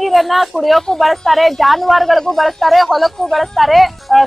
ನೀರನ್ನ ಕುಡಿಯೋಕ್ಕೂ ಬಳಸ್ತಾರೆ ಜಾನುವಾರುಗಳಿಗೂ ಬಳಸ್ತಾರೆ ಹೊಲಕ್ಕೂ ಬಳಸ್ತಾರೆ.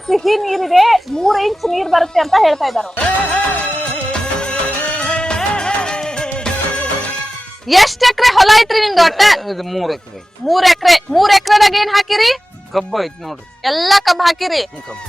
ಸಿಹಿ ನೀರಿದೆ ಮೂರು ಇಂಚ್ ನೀರ್ ಬರುತ್ತೆ ಅಂತ ಹೇಳ್ತಾ ಇದ್ದಾರೆ ಎಷ್ಟ್ ಎಕರೆ ಹೊಲ ಐತ್ರಿ ನಿಮ್ದು ಒಟ್ಟ? ಇದು ಮೂರ್ ಎಕರೆ. ಮೂರ್ ಎಕರೆ. ಮೂರ್ ಎಕರೆದಾಗ ಏನ್ ಹಾಕಿರಿ? ಕಬ್ಬ ಐತಿ ನೋಡ್ರಿ. ಎಲ್ಲಾ ಕಬ್ಬ ಹಾಕಿರಿ. ಕಬ್ಬು.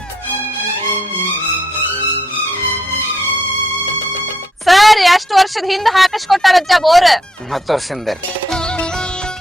ಸರ್ ಎಷ್ಟ್ ವರ್ಷದ ಹಿಂದ ಹಾಕಿಸ್ಕೊಟ್ಟಾರಜ್ಜ ಬೋರ್? ಹತ್ತು ವರ್ಷದಿಂದ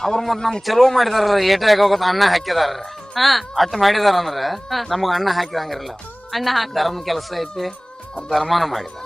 ಅವ್ರ ಮತ್ ನಮ್ಗ್ ಚಲೋ ಮಾಡಿದಾರ ಏಟಾಗ ಹೋಗೋದ್ ಅಣ್ಣ ಹಾಕಿದಾರ ಹಾ. ಅಟ್ ಮಾಡಿದಾರ ಅಂದ್ರ ಹಾ. ನಮಗ ಅಣ್ಣ ಹಾಕಿದಂಗಿರಲ್ಲ ಅಣ್ಣ ಹಾಕ ಧರ್ಮ ಕೆಲಸ ಐತಿ ಅವ್ರ ಧರ್ಮಾನ ಮಾಡಿದಾರ.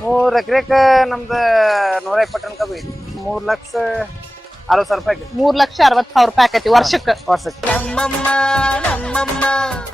ಮೂರ್ ಎಕರೆಕ ನಮ್ದ ನೂರ ಇಪ್ಪತ್ತು ಟನ್ ಕಬ್ಬು ಐತಿ. ಮೂರ್ ಲಕ್ಷ ಅರವತ್ ಸಾವಿರ ರೂಪಾಯಿ ಮೂರ್ ಲಕ್ಷ ಅರವತ್ ಸಾವಿರ ರೂಪಾಯಿ ಆಕೈತಿ ವರ್ಷಕ್ಕ. ವರ್ಷಕ್ಕೆ.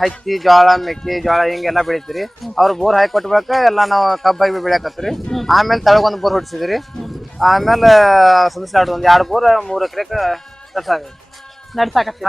ಹತ್ತಿ ಜೋಳ ಮೆಕ್ಕಿ ಜೋಳ ಹಿಂಗೆಲ್ಲ ಬೆಳಿತೀರಿ. ಅವ್ರ ಬೋರ್ ಹಾಕಿ ಕೊಟ್ಬೇಕ ಎಲ್ಲ ನಾವು ಕಬ್ಬಾಗಿ ಬೆಳ್ಯಾಕತ್ರಿ ಆಮೇಲೆ ತಳಗ ಒಂದ್ ಬೋರ್ ಹೊಡ್ಸಿದ್ರಿ. ಆಮೇಲೆ ಸುಮ್ಸ್ಲಾಡ್ ಒಂದ್ ಎರಡ್ ಬೋರ್ ಮೂರ್ ಎಕರೆಕ ನಡ್ಸಾಕ ನಡ್ಸಾಕತ್ತಿ